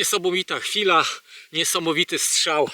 Niesamowita chwila, niesamowity strzał.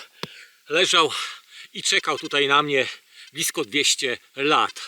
Leżał i czekał tutaj na mnie blisko 200 lat.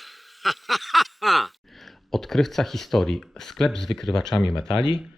Odkrywca historii, sklep z wykrywaczami metali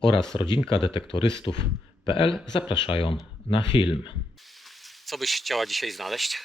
oraz rodzinka detektorystów.pl zapraszają na film. Co byś chciała dzisiaj znaleźć?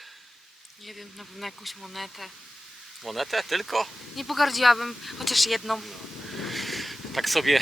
Nie wiem, na pewno jakąś monetę. Monetę tylko? Nie pogardziłabym, chociaż jedną. Tak sobie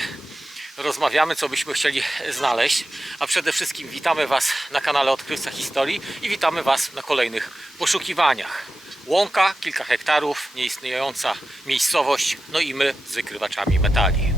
rozmawiamy, co byśmy chcieli znaleźć. A przede wszystkim witamy Was na kanale Odkrywca Historii i witamy Was na kolejnych poszukiwaniach. Łąka, kilka hektarów, nieistniejąca miejscowość, no i my z wykrywaczami metali.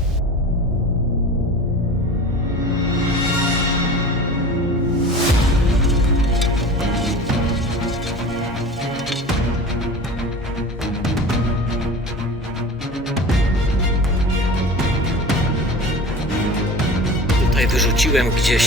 Wyrzuciłem gdzieś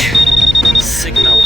sygnał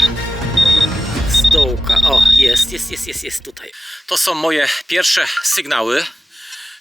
z dołka. O, jest, jest, jest, jest, jest tutaj. To są moje pierwsze sygnały.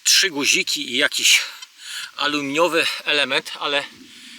Trzy guziki i jakiś aluminiowy element, ale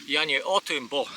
ja nie o tym, bo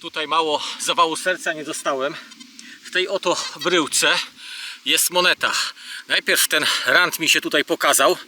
tutaj mało zawału serca nie dostałem. W tej oto bryłce jest moneta. Najpierw ten rand mi się tutaj pokazał.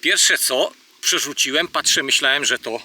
Pierwsze co przerzuciłem, patrzę, myślałem, że to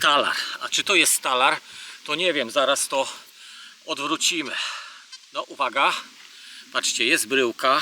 talar. A czy to jest talar, to nie wiem, zaraz to odwrócimy. No uwaga, patrzcie, jest bryłka.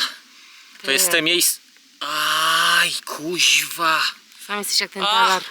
To jest te miejsce. Aj, kuźwa. Sam jesteś jak ten talar.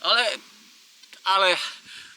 Ale, ale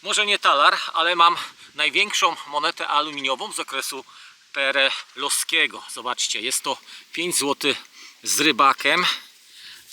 może nie talar, ale mam największą monetę aluminiową z okresu perelowskiego. Zobaczcie, jest to 5 zł z rybakiem.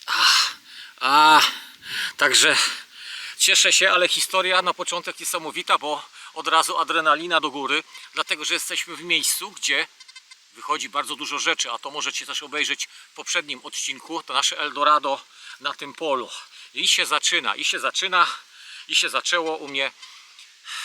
A, a, także cieszę się, ale historia na początek niesamowita, bo od razu adrenalina do góry, dlatego że jesteśmy w miejscu, gdzie wychodzi bardzo dużo rzeczy, a to możecie też obejrzeć w poprzednim odcinku, to nasze Eldorado na tym polu. I się zaczyna, i się zaczyna, i się zaczęło u mnie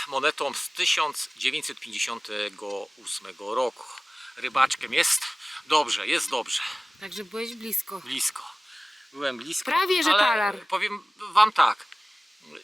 monetą z 1958 roku. Rybaczkiem jest dobrze, jest dobrze, Także byłeś blisko. blisko. Byłem blisko. Prawie, że talar. Powiem wam tak,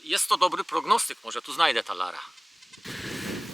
jest to dobry prognostyk, może tu znajdę talara.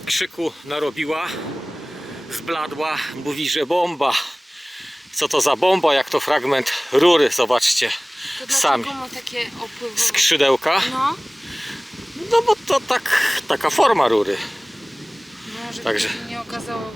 Krzyku narobiła, zbladła, mówi, że bomba. Co to za bomba, jak to fragment rury, zobaczcie. To Sami. ma takie opływy? Skrzydełka. No, No bo to tak, taka forma rury. no żeby Także. się nie okazało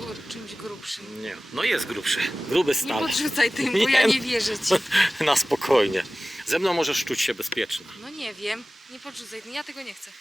czymś grubszym. Nie, no jest grubszy. Gruby Nie stale. podrzucaj tym, bo Nie, ja no. nie wierzę ci. Na spokojnie. Ze mną możesz czuć się bezpieczna. No nie wiem, nie podrzucaj, ja tego nie chcę.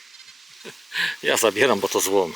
Ja zabieram, bo to złom.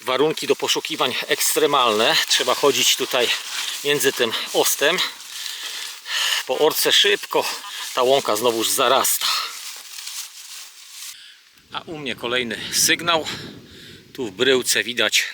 Warunki do poszukiwań ekstremalne. Trzeba chodzić tutaj między tym ostem. Po orce szybko ta łąka znowuż zarasta. A u mnie kolejny sygnał. Tu w bryłce widać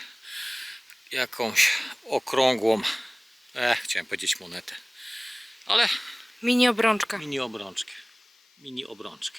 jakąś okrągłą, e, chciałem powiedzieć monetę, ale Mini obrączka. mini obrączkę. Mini obrączkę.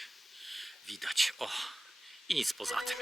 Widać. O. I nic poza tym.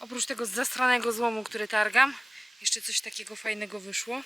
Oprócz tego zastranego złomu, który targam, jeszcze coś takiego fajnego wyszło.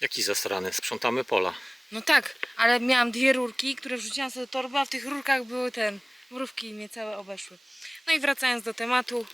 Jaki zasrany? Sprzątamy pola. No tak, ale miałam dwie rurki, które wrzuciłam sobie do torby, a w tych rurkach były ten, mrówki i mnie całe obeszły. No i wracając do tematu,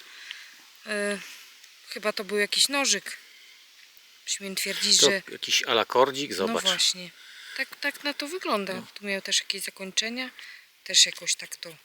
yy, chyba to był jakiś nożyk. Śmiem twierdzić, To że... jakiś alakordzik, No zobacz. właśnie. Tak, tak na to wygląda. Tu miał też jakieś zakończenia. Też jakoś tak to...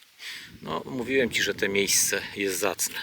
No, mówiłem ci, że to miejsce jest zacne.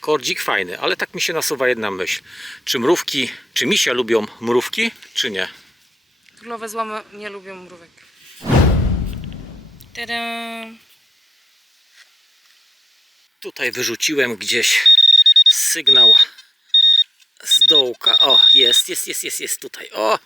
Kordzik fajny, ale tak mi się nasuwa jedna myśl. Czy mrówki, czy misia lubią mrówki, czy nie? Królowe złomy nie lubią mrówek. Tada! Tutaj wyrzuciłem gdzieś sygnał z dołka. O, jest, jest, jest, jest, jest tutaj. O,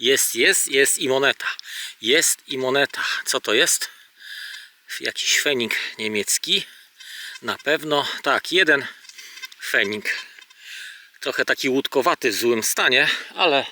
jest, jest, jest i moneta. Jest i moneta. Co to jest? Jakiś fenik niemiecki. Na pewno, tak, jeden fenik. Trochę taki łódkowaty w złym stanie, ale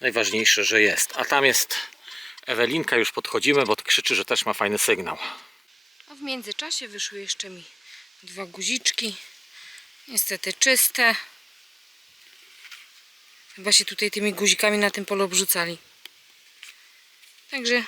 najważniejsze, że jest. A tam jest Ewelinka, już podchodzimy, bo krzyczy, że też ma fajny sygnał. A w międzyczasie wyszły jeszcze mi dwa guziczki. Niestety czyste. Chyba się tutaj tymi guzikami na tym polu obrzucali. Także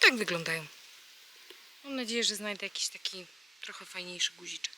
tak wyglądają. Mam nadzieję, że znajdę jakiś taki trochę fajniejszy guziczek.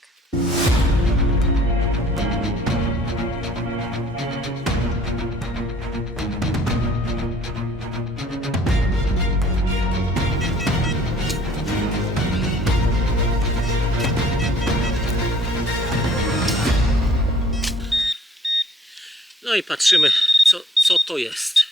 No i patrzymy, co, co to jest.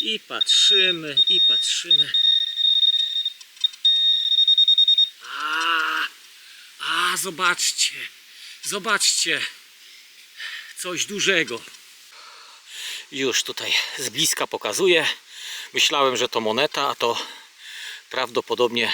I patrzymy, i patrzymy. A zobaczcie, zobaczcie. Coś dużego. Już tutaj z bliska pokazuję. Myślałem, że to moneta, a to prawdopodobnie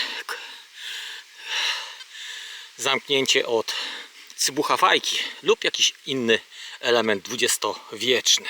zamknięcie od cybucha fajki lub jakiś inny element dwudziestowieczny.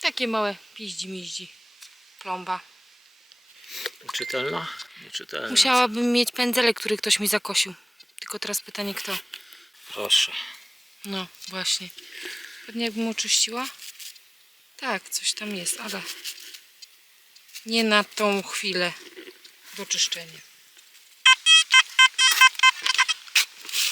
Takie małe piździ-miździ. Plomba. Czytelna? Nieczytelna. Musiałabym mieć pędzelek, który ktoś mi zakosił. Tylko teraz pytanie kto. Proszę. No, właśnie. Pewnie jakbym oczyściła? Tak, coś tam jest, ale nie na tą chwilę do czyszczenia.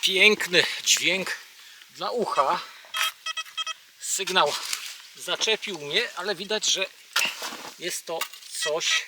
Piękny dźwięk dla ucha. Sygnał zaczepił mnie, ale widać, że jest to coś,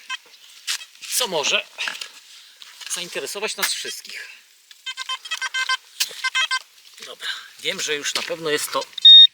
co może zainteresować nas wszystkich. Dobra, wiem, że już na pewno jest to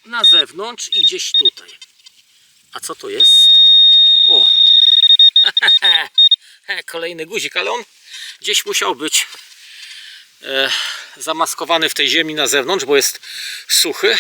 na zewnątrz i gdzieś tutaj. A co to jest? O! Kolejny guzik, ale on gdzieś musiał być e, zamaskowany w tej ziemi na zewnątrz, bo jest suchy.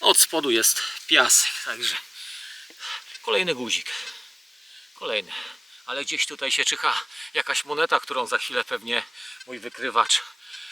Od spodu jest piasek, także kolejny guzik. Kolejny. Ale gdzieś tutaj się czyha jakaś moneta, którą za chwilę pewnie mój wykrywacz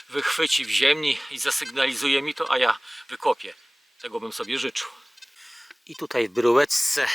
wychwyci w ziemi i zasygnalizuje mi to, a ja wykopię. Tego bym sobie życzył. I tutaj w bryłeczce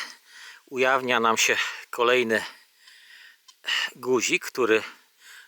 ujawnia nam się kolejny guzik, który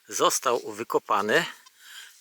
został wykopany.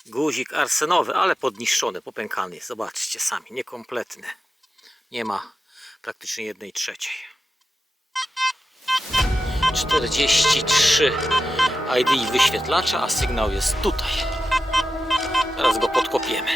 Guzik arsenowy, ale podniszczony, popękany. Zobaczcie sami, niekompletny. Nie ma praktycznie jednej trzeciej. 43 ID wyświetlacza, a sygnał jest tutaj. Teraz go podkopiemy.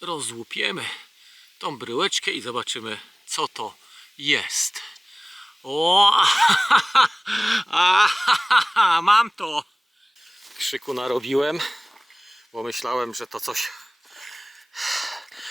rozłupiemy tą bryłeczkę i zobaczymy co to jest. O, a, mam to. Krzyku narobiłem, bo myślałem, że to coś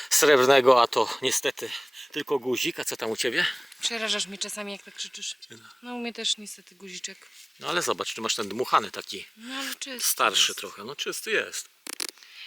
srebrnego, a to niestety tylko guzik. A co tam u ciebie? Przerażasz mnie czasami, jak tak krzyczysz. No u mnie też niestety guziczek. No ale zobacz, ty masz ten dmuchany taki No ale czysty starszy jest. trochę. No czysty jest.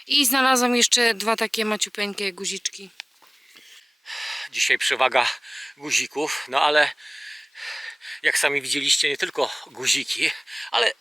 I znalazłam jeszcze dwa takie maciupeńkie guziczki. Dzisiaj przewaga guzików, no ale jak sami widzieliście, nie tylko guziki, ale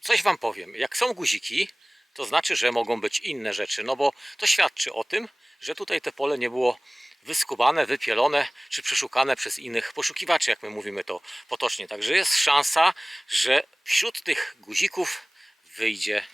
coś Wam powiem. Jak są guziki, to znaczy, że mogą być inne rzeczy, no bo to świadczy o tym, że tutaj te pole nie było wyskubane, wypielone czy przeszukane przez innych poszukiwaczy, jak my mówimy to potocznie. Także jest szansa, że wśród tych guzików wyjdzie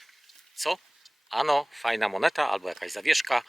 co? Ano, fajna moneta, albo jakaś zawieszka,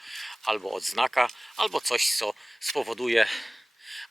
albo odznaka, albo coś, co spowoduje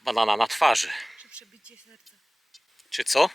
banana na twarzy. Szybsze bicie serca. Czy co?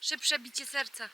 Szybsze bicie serca.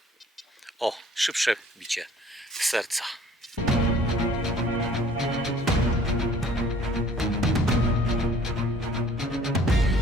O, szybsze bicie serca.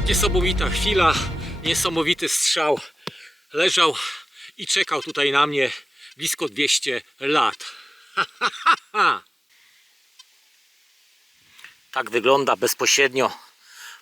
Niesamowita chwila, niesamowity strzał. Leżał i czekał tutaj na mnie blisko 200 lat. tak wygląda bezpośrednio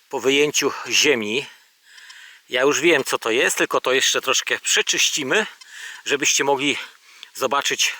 po wyjęciu ziemi. Ja już wiem co to jest, tylko to jeszcze troszkę przeczyścimy, żebyście mogli zobaczyć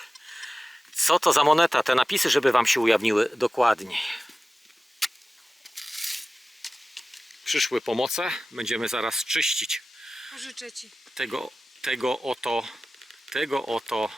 co to za moneta, te napisy, żeby Wam się ujawniły dokładniej. Przyszły pomoce, będziemy zaraz czyścić tego, tego oto, tego oto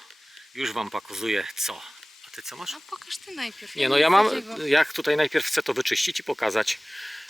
już wam pokazuję co. A ty co masz? A pokaż ty najpierw. Nie no ja mam, takiego. jak tutaj najpierw chcę to wyczyścić i pokazać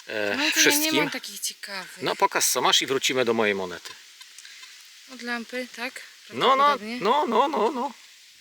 e, No to ja nie wszystkim. mam takich ciekawych. No pokaż co masz i wrócimy do mojej monety. Od lampy, tak? No, no, no, no, no, no.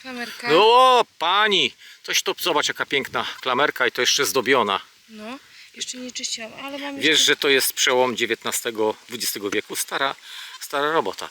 Klamerka. No o, pani! Coś to, zobacz jaka piękna klamerka i to jeszcze zdobiona. No, jeszcze nie czyściłam, ale mam Wiesz, jeszcze... że to jest przełom XIX-XX wieku, stara, stara robota.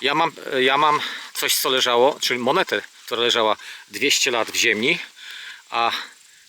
Ja mam, ja mam coś, co leżało, czyli monetę, która leżała 200 lat w ziemi, a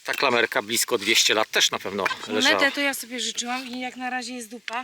ta klamerka blisko 200 lat też na pewno leżała. Monetę to ja sobie życzyłam i jak na razie jest dupa.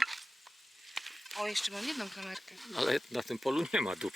O, jeszcze mam jedną kamerkę. Ale na tym polu nie ma dup.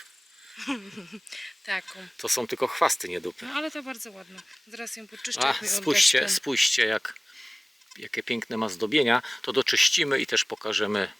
Taką. To są tylko chwasty, nie dupy. No ale to bardzo ładna. Zaraz ją poczyszczę. A spójrzcie, spójrzcie jak, jakie piękne ma zdobienia. To doczyścimy i też pokażemy,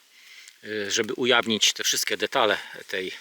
żeby ujawnić te wszystkie detale tej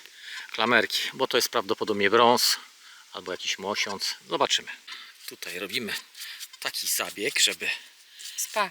klamerki, bo to jest prawdopodobnie brąz albo jakiś mosiąc. Zobaczymy. Tutaj robimy taki zabieg, żeby Spa.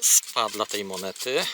spa dla tej monety,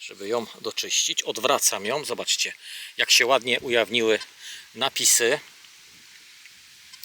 żeby ją doczyścić. Odwracam ją. Zobaczcie, jak się ładnie ujawniły napisy.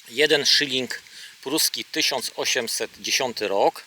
Jeden szyling pruski 1810 rok.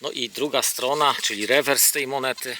No i druga strona, czyli rewers tej monety.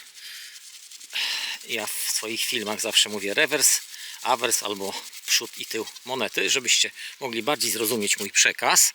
Ja w swoich filmach zawsze mówię rewers, awers albo przód i tył monety, żebyście mogli bardziej zrozumieć mój przekaz.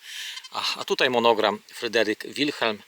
A, a tutaj monogram Fryderyk Wilhelm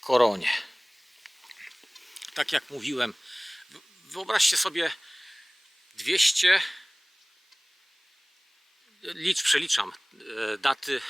koronie. Tak jak mówiłem, w- wyobraźcie sobie 200 licz, przeliczam e, daty,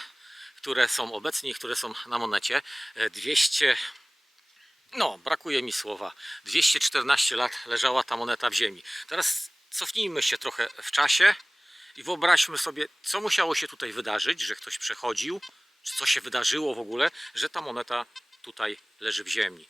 które są obecnie i które są na monecie. E, 200 no, brakuje mi słowa. 214 lat leżała ta moneta w ziemi. Teraz cofnijmy się trochę w czasie i wyobraźmy sobie, co musiało się tutaj wydarzyć, że ktoś przechodził, czy co się wydarzyło w ogóle, że ta moneta tutaj leży w ziemi.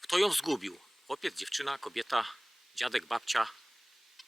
Kto ją zgubił? Chłopiec, dziewczyna, kobieta, dziadek, babcia?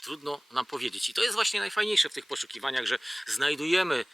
Trudno nam powiedzieć. I to jest właśnie najfajniejsze w tych poszukiwaniach, że znajdujemy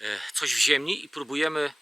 e, coś w ziemi i próbujemy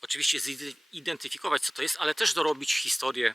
oczywiście zidentyfikować, co to jest, ale też dorobić historię,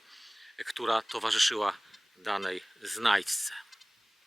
która towarzyszyła danej znajdźce.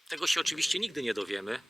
Tego się oczywiście nigdy nie dowiemy,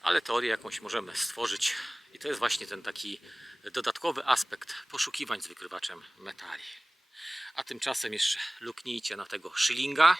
ale teorię jakąś możemy stworzyć i to jest właśnie ten taki dodatkowy aspekt poszukiwań z wykrywaczem metali. A tymczasem jeszcze luknijcie na tego szylinga,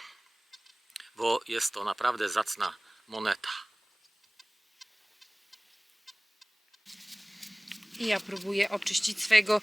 bo jest to naprawdę zacna moneta. I ja próbuję oczyścić swojego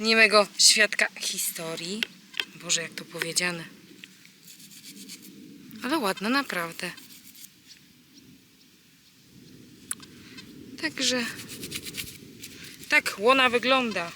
niemego świadka historii. Boże, jak to powiedziane. Ale ładna, naprawdę. Także tak łona wygląda.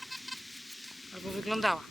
Albo wyglądała.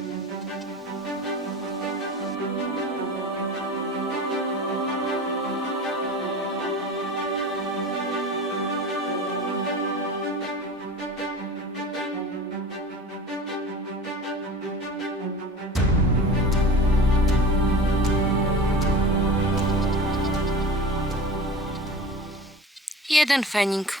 Jeden fening.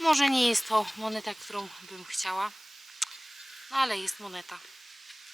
Może nie jest to moneta, którą bym chciała, no ale jest moneta.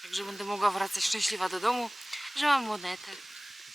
Także będę mogła wracać szczęśliwa do domu, że mam monetę.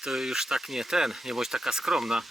To już tak nie ten, nie bądź taka skromna.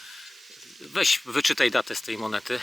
Weź, wyczytaj datę z tej monety.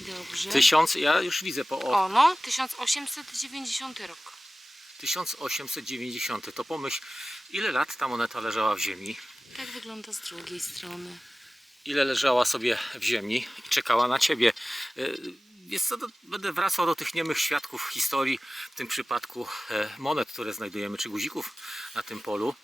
Dobrze. Tysiąc, ja już widzę po o, O no, 1890 rok. 1890. To pomyśl, ile lat ta moneta leżała w ziemi, Tak wygląda z drugiej strony. Ile leżała sobie w ziemi i czekała na ciebie. Do, będę wracał do tych niemych świadków historii, w tym przypadku e, monet, które znajdujemy, czy guzików na tym polu.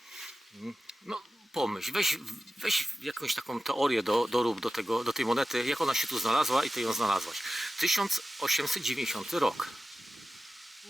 Mm, No pomyśl, weź, weź jakąś taką teorię do, dorób do, tego, do tej monety, jak ona się tu znalazła i ty ją znalazłaś. 1890 rok.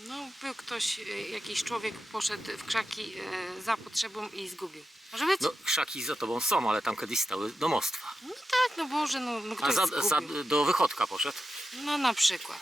No, był ktoś, y, jakiś człowiek poszedł w krzaki za potrzebą i zgubił. Może być? No krzaki za tobą są, ale tam kiedyś stały domostwa. No tak, no Boże, no, no A ktoś za, zgubił. za, do wychodka poszedł. No na przykład.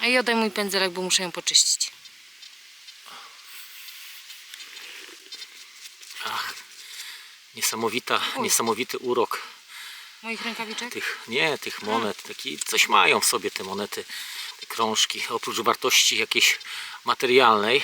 A i oddaj mój pędzelek, bo muszę ją poczyścić. Ach, niesamowita, niesamowity urok Moich rękawiczek? tych, nie, tych monet. Taki, coś mają w sobie te monety, te krążki, oprócz wartości jakiejś materialnej.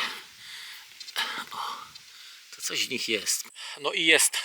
Coś w nich jest. No i jest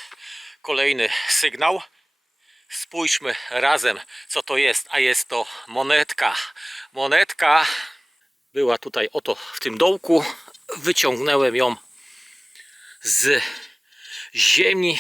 kolejny sygnał. Spójrzmy razem, co to jest, a jest to monetka. Monetka była tutaj oto w tym dołku. Wyciągnąłem ją z ziemi.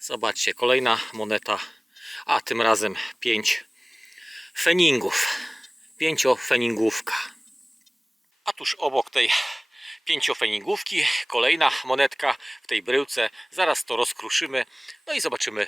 Zobaczcie, kolejna moneta, a tym razem 5 feningów. Pięciofeningówka. A tuż obok tej pięciofeningówki kolejna monetka w tej bryłce. Zaraz to rozkruszymy, no i zobaczymy,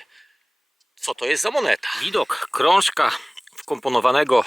co to jest za moneta. Widok krążka wkomponowanego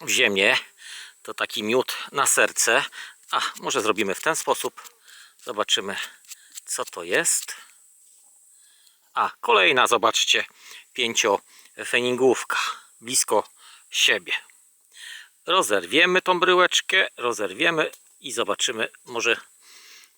w ziemię to taki miód na serce. A może zrobimy w ten sposób. Zobaczymy, co to jest. A kolejna, zobaczcie, pięciofeningówka blisko siebie. Rozerwiemy tą bryłeczkę, rozerwiemy i zobaczymy może.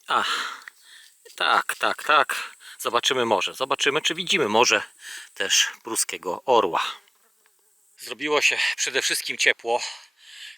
A, tak, tak, tak. Zobaczymy może. Zobaczymy, czy widzimy może też pruskiego orła. Zrobiło się przede wszystkim ciepło.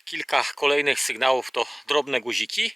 Kilka kolejnych sygnałów to drobne guziki.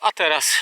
A teraz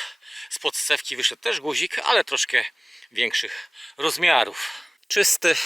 z podstawki wyszedł też guzik, ale troszkę większych rozmiarów. Czysty,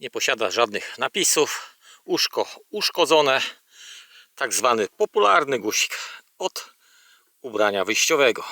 nie posiada żadnych napisów. Uszko uszkodzone. Tak zwany popularny guzik od ubrania wyjściowego.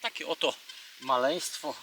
Takie oto maleństwo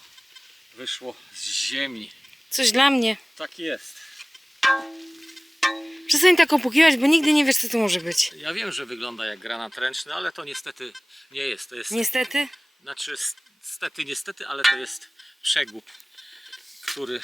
wyszło z ziemi. Coś dla mnie. Tak jest. Przestań tak opukiwać, bo nigdy nie wiesz, co to może być. Ja wiem, że wygląda jak granat ręczny, ale to niestety nie jest. To jest Niestety. Znaczy, niestety, niestety, ale to jest przegub, który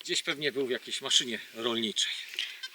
gdzieś pewnie był w jakiejś maszynie rolniczej.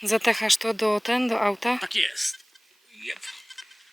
Zatachasz to do ten, do auta, Tak jest.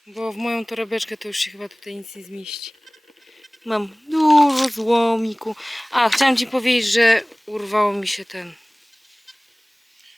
Bo w moją torebeczkę to już się chyba tutaj nic nie zmieści. Mam dużo złomiku. A, chciałam ci powiedzieć, że urwało mi się ten.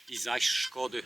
I zaś szkody.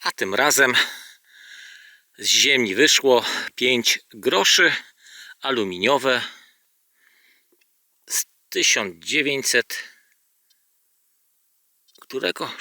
A tym razem z ziemi wyszło 5 groszy aluminiowe z 1900 którego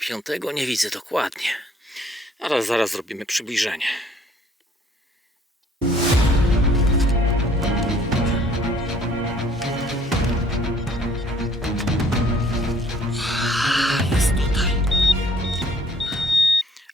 65 nie widzę dokładnie. Ale zaraz zrobimy przybliżenie. jest tutaj.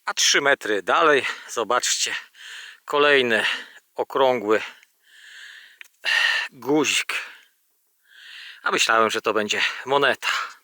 A 3 metry dalej, zobaczcie, kolejny okrągły guzik. A myślałem, że to będzie moneta.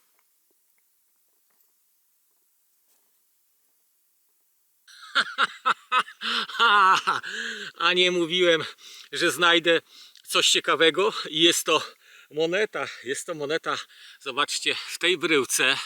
A nie mówiłem, że znajdę coś ciekawego i jest to moneta. Jest to moneta, zobaczcie, w tej bryłce.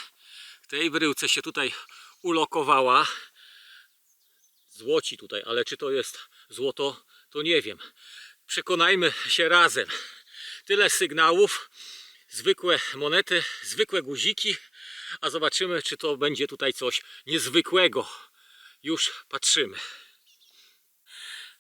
W tej bryłce się tutaj ulokowała. Złoci tutaj, ale czy to jest złoto, to nie wiem. Przekonajmy się razem. Tyle sygnałów, zwykłe monety, zwykłe guziki, a zobaczymy, czy to będzie tutaj coś niezwykłego. Już patrzymy.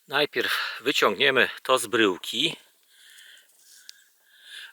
Najpierw wyciągniemy to z bryłki.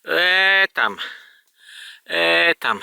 E tam. E tam.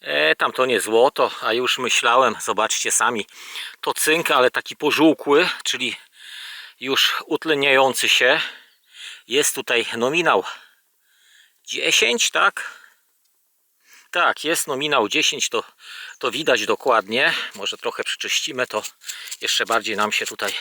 E tam to nie złoto, a już myślałem, zobaczcie sami, to cynk, ale taki pożółkły, czyli już utleniający się. Jest tutaj nominał 10, tak? Tak, jest nominał 10, to, to widać dokładnie. Może trochę przeczyścimy, to jeszcze bardziej nam się tutaj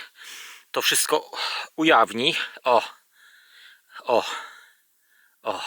to wszystko ujawni. O, o, o.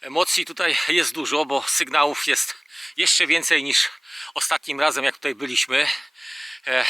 Emocji tutaj jest dużo, bo sygnałów jest jeszcze więcej niż ostatnim razem, jak tutaj byliśmy. E,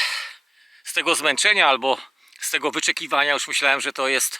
Z tego zmęczenia albo z tego wyczekiwania już myślałem, że to jest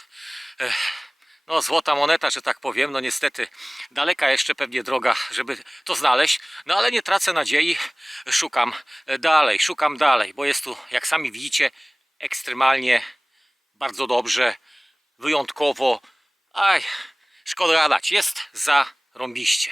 e, no, złota moneta, że tak powiem. No niestety daleka jeszcze pewnie droga, żeby to znaleźć. No ale nie tracę nadziei, szukam dalej, szukam dalej, bo jest tu, jak sami widzicie, ekstremalnie bardzo dobrze, wyjątkowo. Aj, szkoda gadać, jest za rąbiście.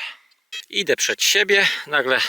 Idę przed siebie, nagle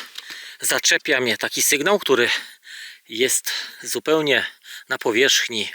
zaczepia mnie taki sygnał, który jest zupełnie na powierzchni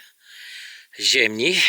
ziemi.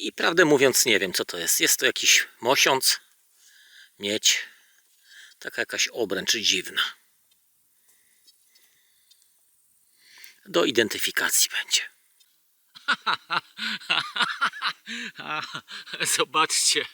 I prawdę mówiąc nie wiem co to jest. Jest to jakiś mosiąc, miedź, taka jakaś obręcz dziwna. do identyfikacji będzie. Zobaczcie,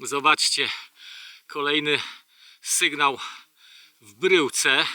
zobaczcie. Kolejny sygnał w bryłce.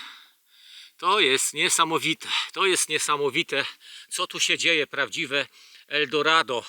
To jest niesamowite. To jest niesamowite, co tu się dzieje. Prawdziwe Eldorado.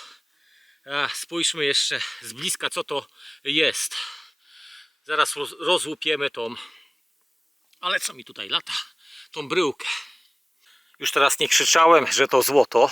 Spójrzmy jeszcze z bliska, co to jest. Zaraz roz, rozłupiemy tą. Ale co mi tutaj lata? Tą bryłkę. Już teraz nie krzyczałem, że to złoto,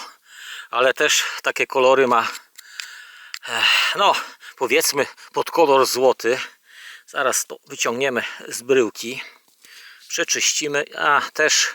ale też takie kolory ma. No, powiedzmy pod kolor złoty. Zaraz to wyciągniemy z bryłki. Przeczyścimy. A też,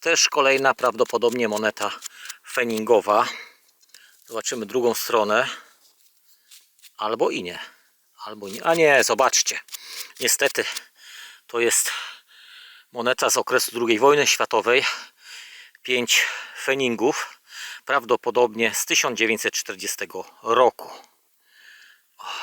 też kolejna prawdopodobnie moneta feningowa. Zobaczymy drugą stronę. Albo i nie. Albo nie. A nie, zobaczcie. Niestety to jest moneta z okresu II wojny światowej. Pięć feningów. Prawdopodobnie z 1940 roku.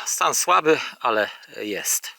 Stan słaby, ale jest.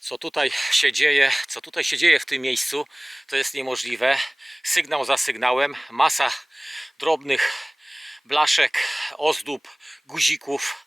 Co tutaj się dzieje, co tutaj się dzieje w tym miejscu, to jest niemożliwe. Sygnał za sygnałem, masa drobnych blaszek, ozdób, guzików.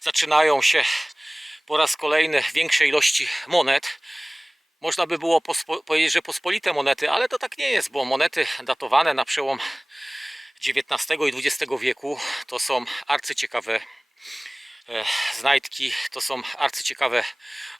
Zaczynają się po raz kolejny większe ilości monet. Można by było powiedzieć, że pospolite monety, ale to tak nie jest, bo monety datowane na przełom XIX i XX wieku to są arcyciekawe e, znajdki, to są arcyciekawe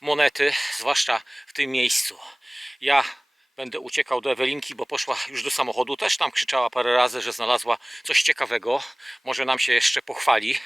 monety, zwłaszcza w tym miejscu. Ja będę uciekał do Ewelinki, bo poszła już do samochodu, też tam krzyczała parę razy, że znalazła coś ciekawego, może nam się jeszcze pochwali.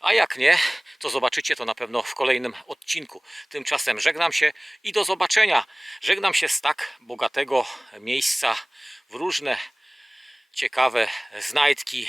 A jak nie, to zobaczycie to na pewno w kolejnym odcinku. Tymczasem żegnam się i do zobaczenia. Żegnam się z tak bogatego miejsca w różne ciekawe znajdki,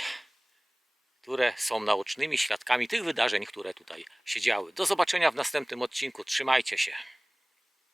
które są naocznymi świadkami tych wydarzeń, które tutaj się działy. Do zobaczenia w następnym odcinku. Trzymajcie się.